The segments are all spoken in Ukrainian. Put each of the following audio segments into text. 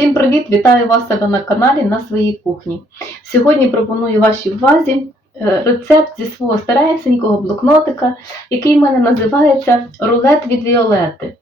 Всім привіт! Вітаю вас себе на каналі на своїй кухні. Сьогодні пропоную вашій увазі е, рецепт зі свого старенького блокнотика, який в мене називається рулет від Віолети.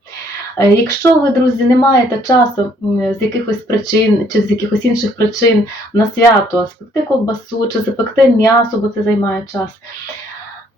Е, Якщо ви, друзі, не маєте часу з якихось причин чи з якихось інших причин на свято спекти ковбасу чи запекти м'ясо, бо це займає час,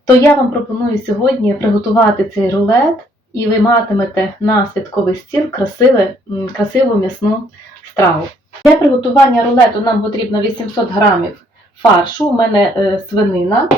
то я вам пропоную сьогодні приготувати цей рулет і ви матимете на святковий стіл красиве, красиву м'ясну страву. Для приготування рулету нам потрібно 800 грамів фаршу, у мене е, свинина,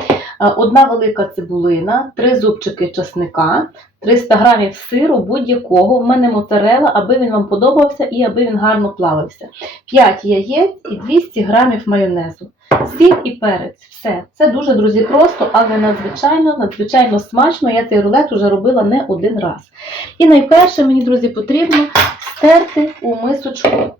е, одна велика цибулина, три зубчики часника, 300 грамів сиру будь-якого, у мене моцарела, аби він вам подобався і аби він гарно плавився. 5 яєць і 200 грамів майонезу. Сіль і перець. Все. Це дуже, друзі, просто, але надзвичайно, надзвичайно смачно. Я цей рулет вже робила не один раз. І найперше мені, друзі, потрібно стерти у мисочку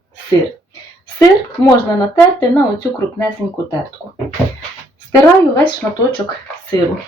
сир. Сир можна натерти на оцю крупнесеньку тертку. Стираю весь шматочок сиру.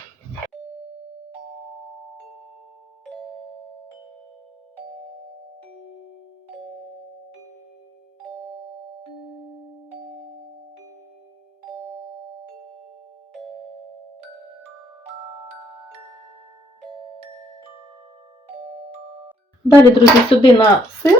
Далі, друзі, сюди на сир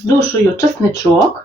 здушую чесничок.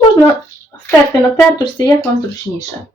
Можна стерти на тертушці, як вам зручніше.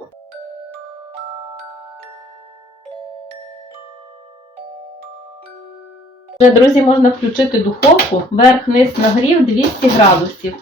Вже, друзі, можна включити духовку верх-низ нагрів 200 градусів.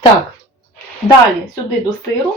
Так, далі сюди до сиру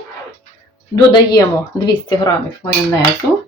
додаємо 200 грамів майонезу.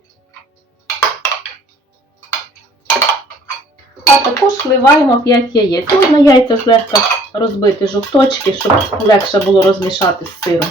Вливаємо 5 яєць. Можна яйця злегка розбити жовточки, щоб легше було розмішати з сиром.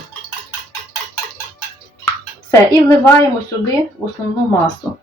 Все, і вливаємо сюди основну масу.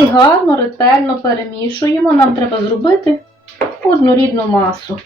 І гарно, ретельно перемішуємо. Нам треба зробити однорідну масу.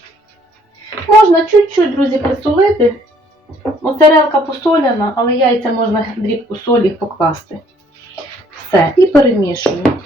Можна чуть-чуть, друзі, присолити. Моцарелка посоляна, але яйця можна дрібку солі покласти. Все, і перемішуємо.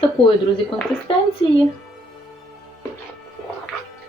Такої, друзі, консистенції.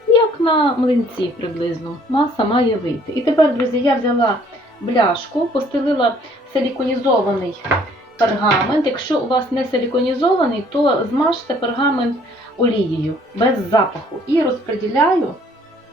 Як на млинці приблизно. Маса має вийти. І тепер, друзі, я взяла бляшку, постелила силіконізований пергамент. Якщо у вас не силіконізований, то змажте пергамент олією без запаху. І розподіляю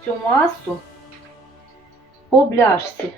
цю масу по бляшці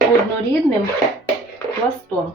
однорідним пластом.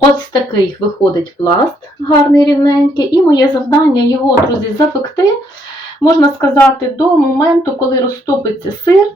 Ось такий виходить пласт, гарний рівненький, і моє завдання його, друзі, запекти, можна сказати, до моменту, коли розтопиться сир,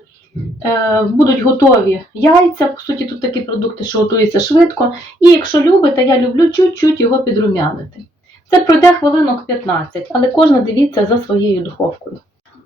е, будуть готові яйця. По суті, тут такі продукти, що готуються швидко. І якщо любите, я люблю чуть-чуть його підрумянити. Це пройде хвилинок 15, але кожна дивіться за своєю духовкою.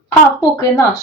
А поки наш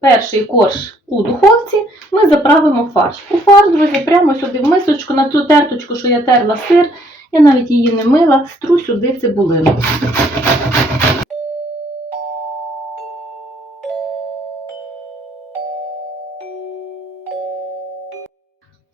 перший корж у духовці, ми заправимо фарш. У фарш, друзі, прямо сюди в мисочку, на цю терточку, що я терла сир, я навіть її не мила, стру сюди цибулину.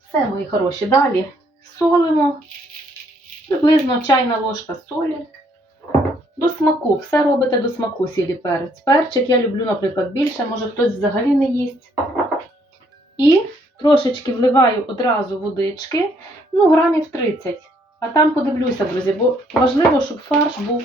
Все, мої хороші, далі солимо, приблизно чайна ложка солі. До смаку, все робите до смаку сілі перець. Перчик я люблю, наприклад, більше, може хтось взагалі не їсть. І трошечки вливаю одразу водички, ну, грамів 30. А там подивлюся, друзі, бо важливо, щоб фарш був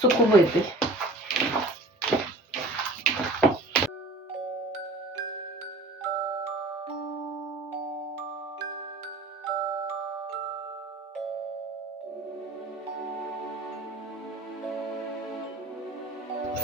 соковитий.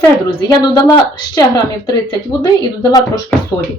Все, друзі, я додала ще грамів 30 води і додала трошки солі.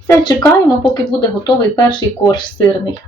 Все, чекаємо, поки буде готовий перший корж сирний.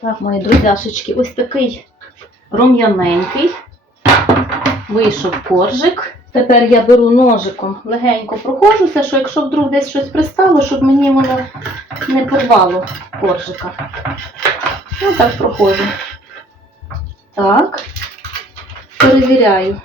Так, мої друзяшечки, ось такий рум'яненький. Вийшов коржик. Тепер я беру ножиком, легенько проходжуся, що якщо вдруг десь щось пристало, щоб мені воно не порвало коржика. Ну так проходжу. Так. Перевіряю.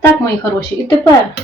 Так, мої хороші. І тепер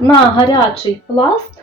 на гарячий пласт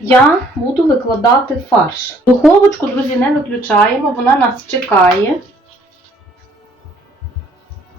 я буду викладати фарш. Духовочку, друзі, не виключаємо, вона нас чекає.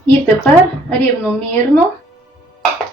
І тепер рівномірно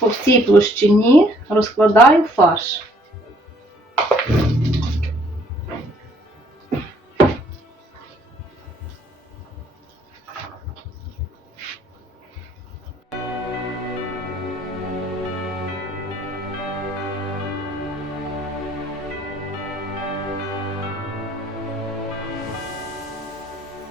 по всій площині розкладаю фарш.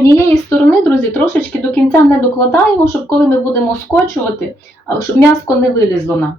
Однієї сторони, друзі, трошечки до кінця не докладаємо, щоб коли ми будемо скочувати, щоб м'яско не вилізло нам.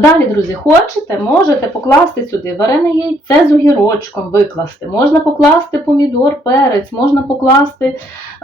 Далі, друзі, хочете, можете покласти сюди варене яйце з огірочком викласти. Можна покласти помідор, перець, можна покласти е,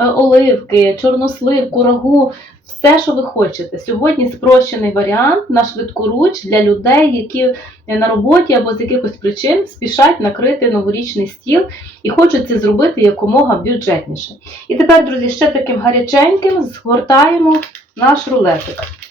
оливки, чорнослив, курагу, все, що ви хочете. Сьогодні спрощений варіант на швидкоруч для людей, які на роботі або з якихось причин спішать накрити новорічний стіл і хочуть це зробити якомога бюджетніше. І тепер, друзі, ще таким гаряченьким згортаємо наш рулетик.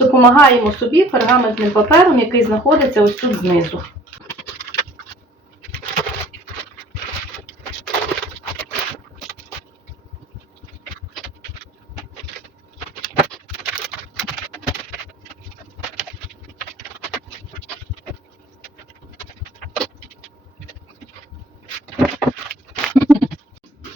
Допомагаємо собі пергаментним папером, який знаходиться ось тут знизу.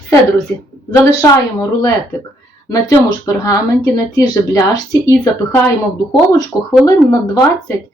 Все, друзі, залишаємо рулетик на цьому ж пергаменті, на цій же бляшці і запихаємо в духовочку хвилин на 20-25.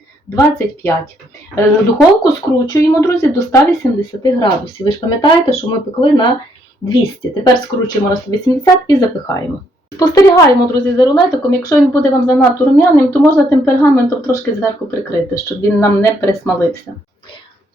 Е, Духовку скручуємо, друзі, до 180 градусів. Ви ж пам'ятаєте, що ми пекли на 200. Тепер скручуємо на 180 і запихаємо. Спостерігаємо, друзі, за рулетиком. Якщо він буде вам занадто рум'яним, то можна тим пергаментом трошки зверху прикрити, щоб він нам не пересмалився.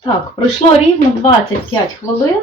Так, пройшло рівно 25 хвилин.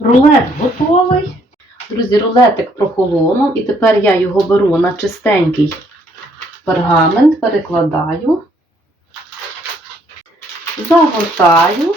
Рулет готовий. Друзі, рулетик прохолонув, і тепер я його беру на чистенький пергамент, перекладаю, загортаю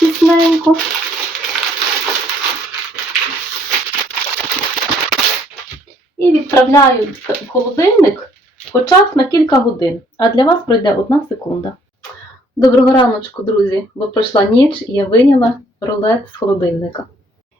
тісненько. І відправляю в холодильник хоча б на кілька годин. А для вас пройде одна секунда. Доброго раночку, друзі, бо пройшла ніч і я виняла рулет з холодильника.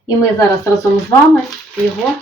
І ми зараз разом з вами його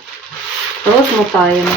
розмотаємо.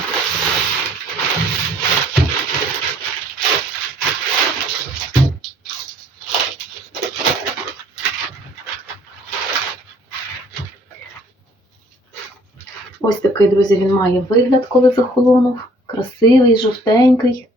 Ось такий, друзі, він має вигляд, коли захолонув. Красивий, жовтенький,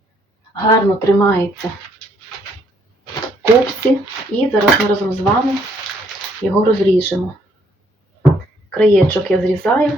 гарно тримається в копці, і зараз ми разом з вами його розріжемо. Краєчок я зрізаю.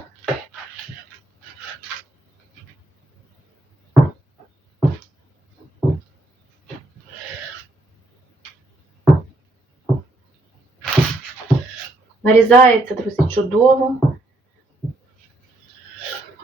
Нарізається, друзі, чудово,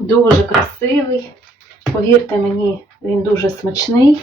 дуже красивий. Повірте мені, він дуже смачний.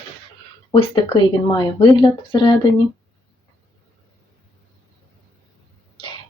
Ось такий він має вигляд всередині.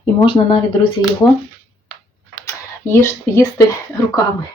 І можна навіть, друзі, його їсти руками.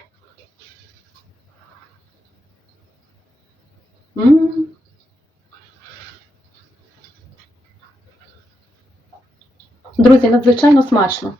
Друзі, надзвичайно смачно.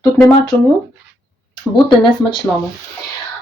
Тут нема чому бути несмачному.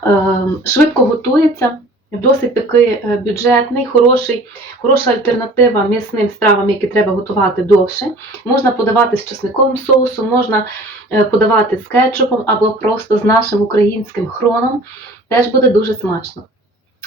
Ем, Швидко готується, досить такий е, бюджетний, хороший, хороша альтернатива м'ясним стравам, які треба готувати довше. Можна подавати з чесниковим соусом, можна е, подавати з кетчупом або просто з нашим українським хроном. Теж буде дуже смачно.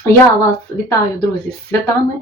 Я вас вітаю, друзі, з святами.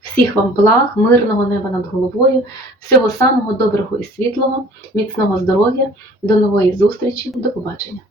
Всіх вам благ, мирного неба над головою, всього самого доброго і світлого, міцного здоров'я. До нової зустрічі, до побачення.